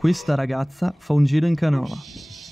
Questa ragazza fa un giro in canoa.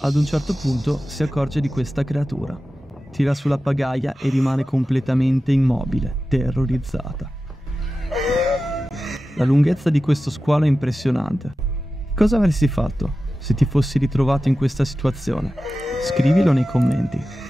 Ad un certo punto si accorge di questa creatura. Tira sulla pagaia e rimane completamente immobile, terrorizzata. La lunghezza di questo squalo è impressionante. Cosa avresti fatto se ti fossi ritrovato in questa situazione? Scrivilo nei commenti.